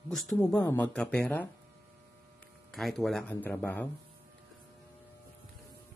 Gusto mo ba magkapera kahit wala kang trabaho?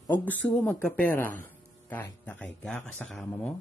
O gusto mo magkapera kahit nakahiga ka sa kama mo?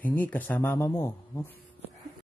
Hingi ka sa mama mo.